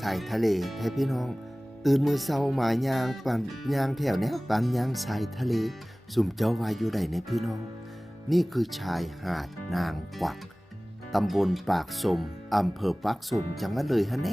ชายทะเลแท้พี่น้อง ตื่นมือเช้ามายางปันยางแถวแนวปันยางชายทะเล สุ่มเจ้าวาอยู่ใดในพี่น้อง นี่คือชายหาดนางกวักตำบลปากสมอำเภอปากสมจังหวัดเลยฮะแน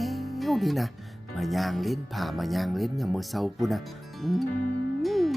วนี่นะมายางเล่นผ่ามายางเล่นยามมือเช้าปุ่นนะอื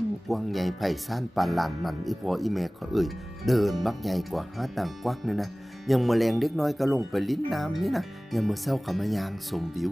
มกว้างใหญ่ไผ่ซ่านปานลานมันอีพออีแม่เขาเอ่ยเดินมักใหญ่กว่าหาดนางกวักนี่นะ ยังแมลงเด็กน้อยก็ลงไปลิ้นน้ำนี่นะยามมือเช้าขามายางสมวิว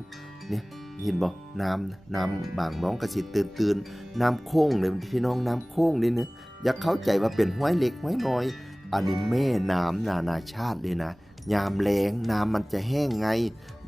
เนี่ยเห็นบ่น้ำน้ำบางน้องกระสิตื่นตื่นน้ำโค้งเลยพี่น้องน้ำโค้งนี่เนะอย่าเข้าใจว่าเป็นห้วยเล็กห้วยน้อย อันนี้แม่น้ำนานาชาติเลยนะยามแล้งน้ำมันจะแห้งไง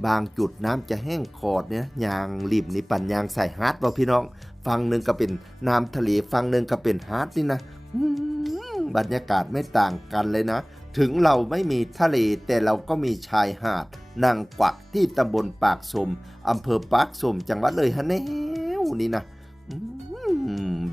บางจุดน้ำจะแห้งขอดเนี่ยยางริมนี่ปั่นยางใส่ฮาร์ดบ่พี่น้องฟังหนึ่งก็เป็นน้ำทะเลฟังหนึ่งก็เป็นฮาร์ดนี่นะบรรยากาศไม่ต่างกันเลยนะ ถึงเราไม่มีทะเลแต่เราก็มีชายหาด นางกวักที่ตำบลปากสมอำเภอปากสมจังหวัดเลยฮะแนวนี่นะ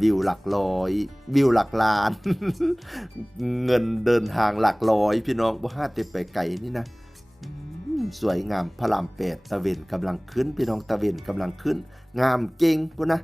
วิวหลักร้อย วิวหลักล้าน เงินเดินทางหลักร้อย พี่น้องบ่ห้าเตไปไก่นี่นะสวยงามพระรามแปดตะเวนกำลังขึ้น พี่น้องตะเวนกำลังขึ้น งามเก่งพุ่นนะ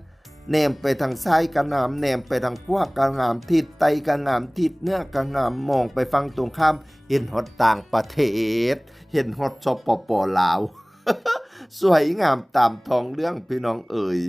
แนมไปทางซ้ายก็งามแนมไปทางขวาก็งามทิศใต้ก็งามทิศเหนื้อก็งามมองไปฟังตรงข้าม เห็นฮอดต่างประเทศ เห็นฮอดสปปลาว สวยงามตามท้องเรื่องพี่น้องเอ่ย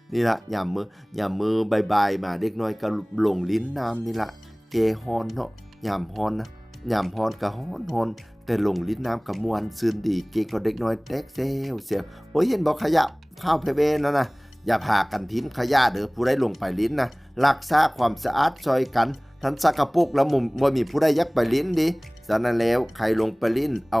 นี่ละยามมือยามมือบายบายมาเด็กน้อยก็ลงลิ้นน้ำนี่ละเกฮอนเนาะยามฮอนนะยามฮอนก็ฮอนฮอนแต่หลงลิ้นน้ำกับมวนซื่นดีเก่งก็เด็กน้อยแตกเซลเสียวโอ้ยเห็นบอกขยะข้าวเพเบนนะนะ อย่าพากันทิ้มขยะเด้อผู้ใดลงไปลิ้นนะรักษาความสะอาดซอยกัน ทันสักกระปุกแล้วมุมบ่มีผู้ใดยักไปลิ้นดิฉะนั้นแล้วใครลงไปลิ้น เอา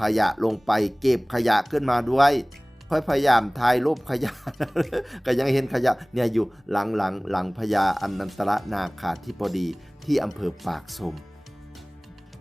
ขยะลงไปเก็บขยะขึ้นมาด้วยค่อยพยายามถ่ายรูปขยะ ก็ยังเห็นขยะเนี่ยอยู่หลังหลังหลังพญาอันนันตระนาคาธิบดีที่อำเภอปากสม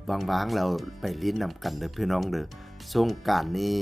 วางๆเราไปลิ้นนำกันเด้อพี่น้องเด้อสงการนี้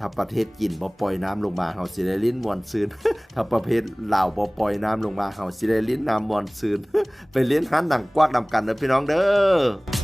ถ้าประเทศจีนบ่ปล่อยน้ำลงมาเฮาสิได้ลิ้นมวนซืนถ้าประเภทลาวบ่ปล่อยน้ำลงมาเฮาสิได้ลิ้นน้ำมวนซืนไปลิ้นหันหนังกว้างนำกันเด้อพี่น้องเด้อ